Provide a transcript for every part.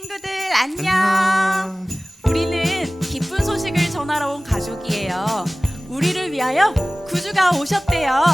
친구들 안녕. 우리는 기쁜 소식을 전하러 온 가족이에요. 우리를 위하여 구주가 오셨대요.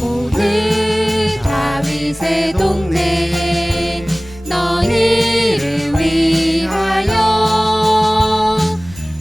오늘 다윗의 동네에 너희를 위하여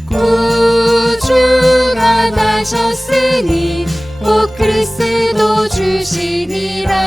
구주가 나셨으니 곧 그리스도 주시니라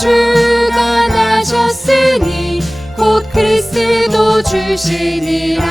주가 나셨으니 곧 그리스도 주시니라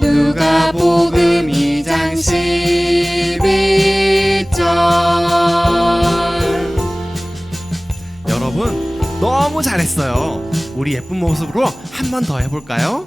누가 복음 2장 11절 여러분 너무 잘했어요. 우리 예쁜 모습으로 한 번 더 해볼까요?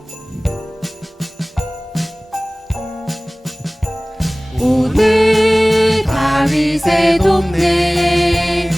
오늘 다윗의 동네에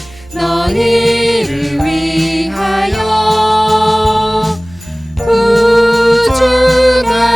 너희를 위하여 구주가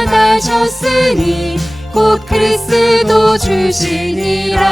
나셨으니 곧 그리스도 주시니라.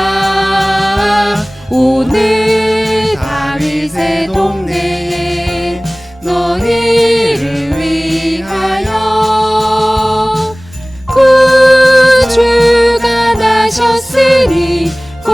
오늘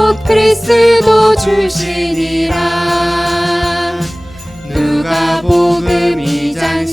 곧 그리스도 주시니라 누가 복음 2장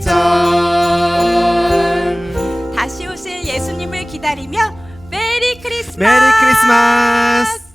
11절 다시 오실 예수님을 기다리며 메리 크리스마스. 메리 크리스마스!